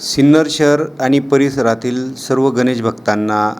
सिन्नर शहर आणि परिसरातील सर्व गणेश भक्तांना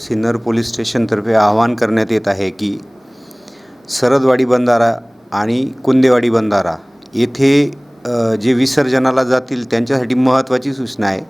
सिन्नर पोलीस स्टेशनतर्फे आवाहन करण्यात येत आहे की सरदवाडी बंधारा आणि कुंदेवाडी बंधारा येथे जे विसर्जनाला जातील त्यांच्यासाठी महत्त्वाची सूचना आहे.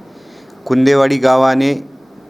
कुंदेवाडी गावाने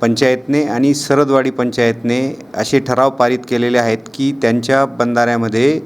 पंचायतने आणि सरदवाडी पंचायतने असे ठराव पारित केलेले आहेत की त्यांच्या बंधाऱ्यामध्ये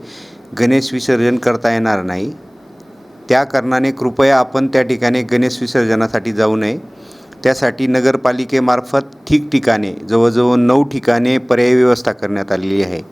गणेश विसर्जन करता येणार नाही. त्या कारणाने कृपया आपण त्या ठिकाणी गणेश विसर्जनासाठी जाऊ नये. त्यासाठी नगरपालिकेमार्फत ठिकठिकाणे जवळजवळ नऊ ठिकाणे पर्यायी व्यवस्था करण्यात आलेली आहे.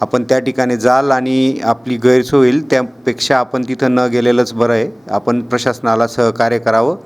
आपण त्या ठिकाणी जाल आणि आपली गैरसोय होईल त्यापेक्षा आपण तिथं न गेलेलंच बरं आहे. आपण प्रशासनाला सहकार्य करावं.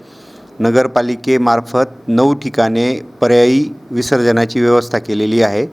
नगरपालिकेमार्फत नऊ ठिकाणे पर्यायी विसर्जनाची व्यवस्था केलेली आहे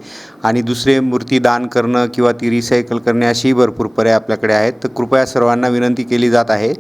आणि दुसरे मूर्ती दान करणं किंवा ती रिसायकल करणे अशीही भरपूर पर्याय आपल्याकडे आहेत. तर कृपया सर्वांना विनंती केली जात आहे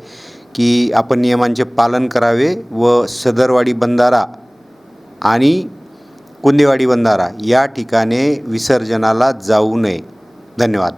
की आपण नियमांचे पालन करावे व सदरवाडी बंधारा आणि कुंदेवाडी बंधारा या ठिकाणे विसर्जनाला जाऊ नये. धन्यवाद.